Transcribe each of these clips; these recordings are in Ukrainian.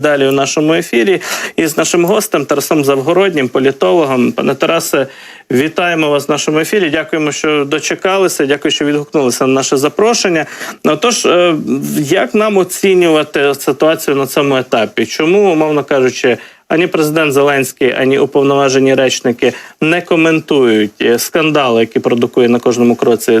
Далі у нашому ефірі із нашим гостем Тарасом Завгороднім, політологом. Пане Тарасе, вітаємо вас в нашому ефірі. Дякуємо, що дочекалися. Дякую, що відгукнулися на наше запрошення. Ну, Отож, е, як нам оцінювати ситуацію на цьому етапі? Чому, умовно кажучи, ані президент Зеленський, ані уповноважені речники не коментують е, скандали, які продукує на кожному кроці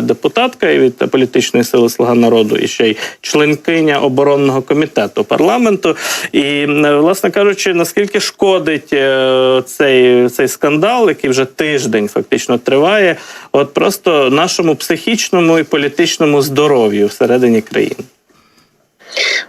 депутатка від політичної сили Слуга народу, і ще й членкиня оборонного комітету парламенту. І е, власне кажучи, наскільки шкодить е, цей, цей скандал, який вже тиждень фактично триває, от просто нашому психічному і політичному здоров'ю всередині країни.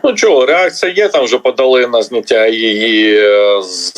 Ну чого, реакція є. Там вже подали на зняття її е, з,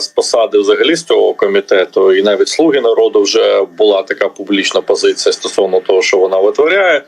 з посади взагалі з цього комітету, і навіть слуги народу вже була така публічна позиція стосовно того, що вона витворяє.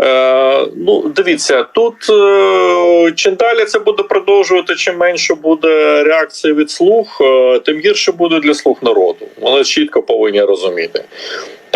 Е, ну, дивіться, тут е, чим далі це буде продовжувати, чим менше буде реакція від слуг, е, тим гірше буде для слуг народу. Вони чітко повинні розуміти.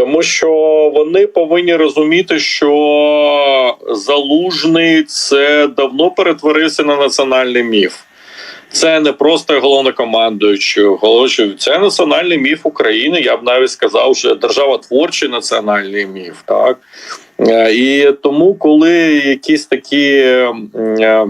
Тому що вони повинні розуміти, що залужний це давно перетворився на національний міф. Це не просто головнокомандуючий, головуючий, це національний міф України. Я б навіть сказав, що державотворчий національний міф. Так Е, і тому, коли якісь такі. е,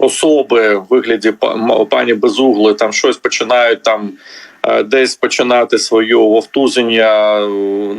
Особи в вигляді пані Безугли там щось починають там десь починати свою вовтузення е,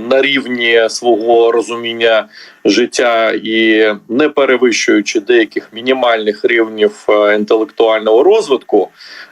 на рівні свого розуміння життя і не перевищуючи деяких мінімальних рівнів е, інтелектуального розвитку,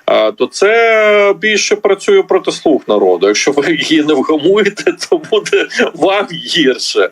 е, то це більше працює проти слуг народу. Якщо ви її не вгамуєте, то буде вам гірше,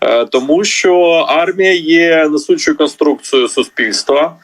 Е, тому що армія є несучою конструкцією суспільства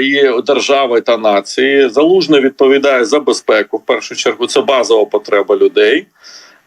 і держави та нації. Залужний відповідає за безпеку. В першу чергу це базова потреба людей.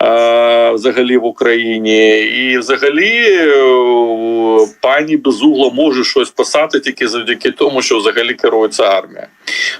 Е, Взагалі в Україні, і взагалі е, пані Безугла може щось писати тільки завдяки тому, що взагалі керується армія.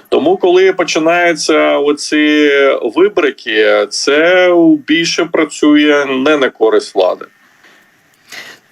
Тому, коли починаються оці вибрики, це більше працює не на користь влади.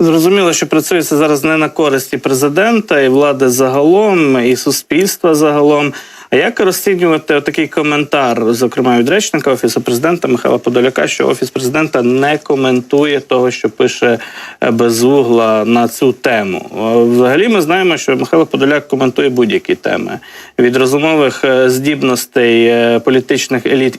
Зрозуміло, що працює це зараз не на користь і президента, і влади загалом, і суспільства загалом. А як розцінювати такий коментар, зокрема від речника офісу президента Михайла Подоляка, що офіс президента не коментує того, що пише е, безугла на цю тему? Е, Взагалі, ми знаємо, що Михайло Подоляк коментує будь-які теми від розумових е, здібностей політичних еліт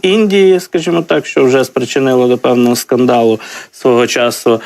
Індії, скажімо так, що вже спричинило до певного скандалу свого часу.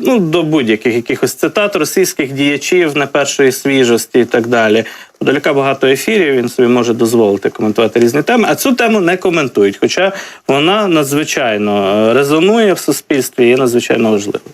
Ну до будь-яких якихось цитат російських діячів не першої свіжості і так далі. Подаляка багато ефірів, він собі може дозволити коментувати різні теми, а цю тему не коментують. Хоча вона надзвичайно е, резонує в суспільстві і надзвичайно важливою.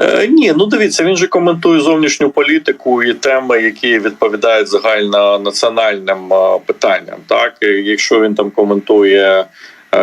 Е, ні, ну дивіться, він же коментує зовнішню політику і теми, які відповідають загальнонаціональним е, питанням. Так, якщо він там коментує.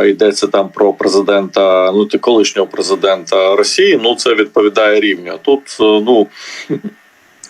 Йдеться там про президента, ну ти колишнього президента Росії. Ну це відповідає рівню. Тут ну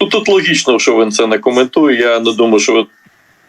ну тут логічно, що він це не коментує. Я не думаю, що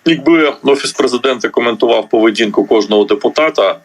якби офіс президента коментував поведінку кожного депутата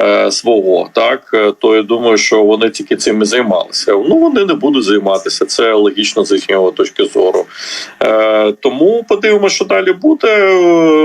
е, свого, так е, то я думаю, що вони тільки цим і займалися. Ну вони не будуть займатися. Це логічно з їхньої точки зору. Е, тому подивимося, що далі буде.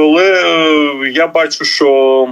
Але е, я бачу, що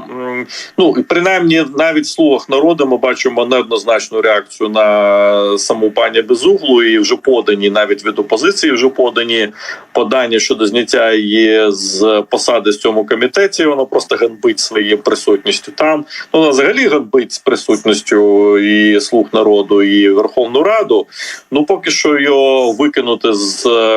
ну принаймні навіть в слугах народу ми бачимо неоднозначну реакцію на саму пані Безуглу, і вже подані навіть від опозиції, вже подані подання щодо зняття її з посади в цьому комітеті. Вона просто ганьбить своєю присутністю там. Ну вона взагалі ганьбить з присутністю і слуг народу, і Верховну Раду. Ну поки що його викинути з,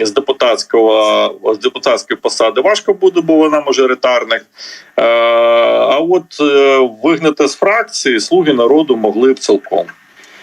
з депутатського з депутатської посади важко буде, бо вона мажоритарник. Е, а от е, вигнати з фракції слуги народу могли б цілком.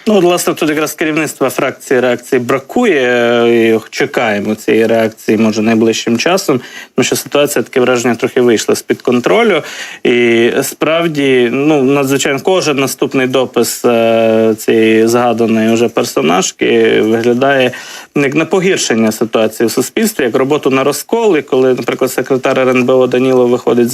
Ну, власне, тут якраз керівництва фракції реакції бракує. е, І чекаємо цієї реакції, може, найближчим часом. Тому що ситуація таке враження трохи вийшла з під контролю. І справді, ну надзвичайно кожен наступний допис е, цієї згаданої вже персонажки виглядає як на погіршення ситуації в суспільстві, як роботу на розкол. І коли, наприклад, секретар РНБО Данілов виходить з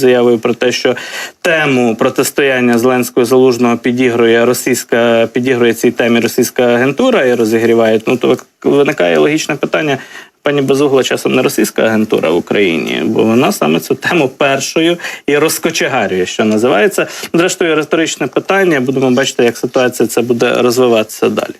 заявою про те, що тему протистояння Зеленського Залужного підігрує російська підігрує цій темі російська агентура і розігріває. Ну то виникає логічне питання. пані Безугла часом не російська агентура в Україні, бо вона саме цю тему першою і розкочегарює, що називається. Зрештою, риторичне питання. Будемо бачити, як ситуація це буде розвиватися далі.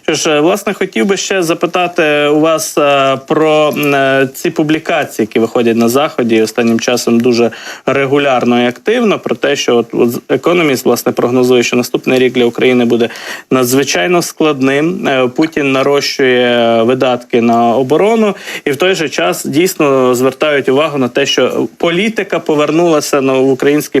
Що ж, власне, хотів би ще запитати у вас е, про е, ці публікації, які виходять на заході останнім часом дуже регулярно і активно. Про те, що от, економіст власне прогнозує, що наступний рік для України буде надзвичайно складним. Е, Путін нарощує видатки на оборону, і в той же час дійсно звертають увагу на те, що політика повернулася на український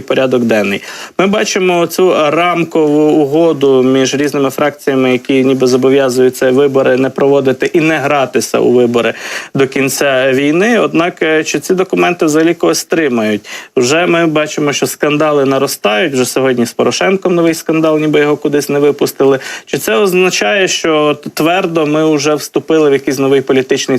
порядок денний. Ми бачимо цю рамкову угоду між різними фракціями, які ніби зобов'язуються вибори не проводити і не гратися у вибори до кінця війни. Однак, е, чи ці документи взагалі когось стримають? Вже ми бачимо, що скандали наростають. Вже сьогодні з Порошенком новий скандал, ніби його кудись не випустили. Чи це означає, що твердо ми вже вступили в якийсь новий політичний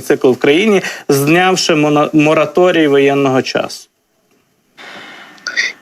цикл в країні, знявши мораторій воєнного часу?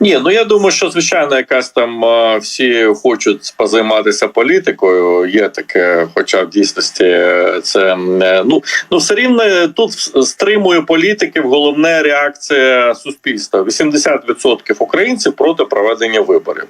Ні, ну я думаю, що звичайно, якась там всі хочуть позайматися політикою. Є таке, хоча в дійсності е, це е, ну ну все рівно тут стримує політиків. Головне реакція суспільства: 80% українців проти проведення виборів.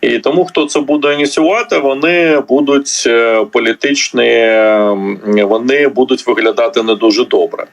І тому, хто це буде ініціювати, вони будуть е, політичні, вони будуть виглядати не дуже добре.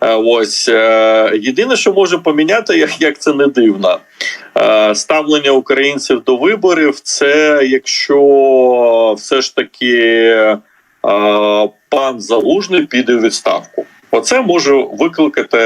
Е, Ось е, єдине, що може поміняти, як, як це не дивно, е, ставлення українців до виборів, це якщо все ж таки пан Залужний піде у відставку. Оце може викликати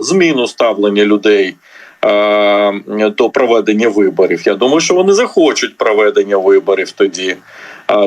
зміну ставлення людей. До проведення виборів. Я думаю, що вони захочуть проведення виборів тоді.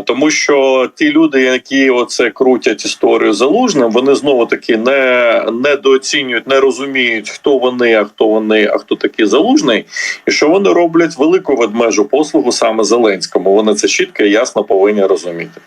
Тому що ті люди, які оце крутять історію залужним, вони знову таки не недооцінюють, не розуміють, хто вони, а хто вони, а хто такий залужний, і що вони роблять велику ведмежу послугу саме Зеленському. Вони це чітко і ясно повинні розуміти.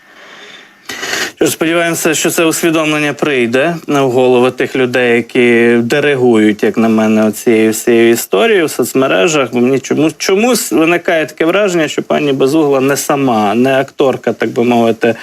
Сподіваємося, що це усвідомлення прийде в голови тих людей, які диригують, як на мене, цією всією історією в соцмережах. Бо мені чомусь чомусь виникає таке враження, що пані Безугла не сама, не акторка, так би мовити,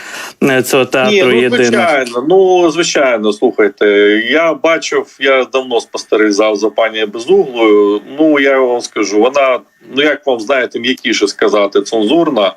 цього театру Ні, ну звичайно, ну звичайно, слухайте. Я бачив, я давно спостерігав за пані Безуглою. Ну я вам скажу, вона, ну як вам знаєте, м'якіше сказати, цензурна.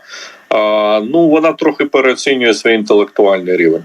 Ну вона трохи переоцінює свій інтелектуальний рівень.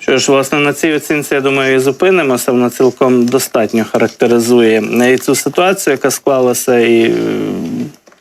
Що ж, власне, на цій оцінці, я думаю, і зупинимося. Вона цілком достатньо характеризує і цю ситуацію, яка склалася, і е,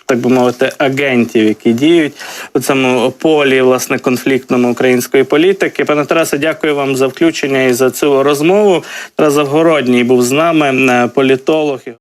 так би мовити, агентів, які діють у цьому полі власне конфліктному української політики. Пане Тарасе, дякую вам за включення і за цю розмову. Тарас Завгородній був з нами, е, політолог.